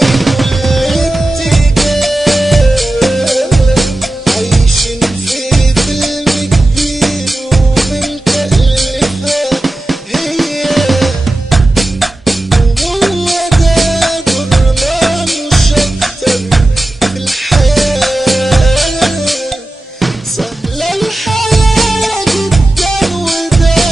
Música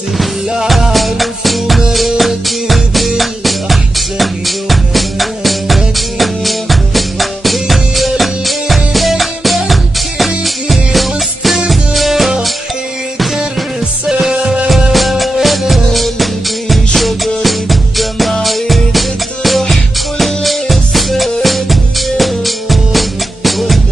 Silah Rusul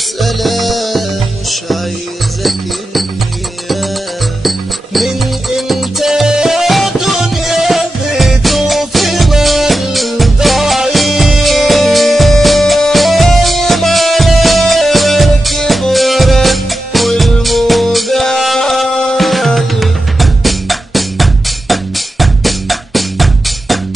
مسألة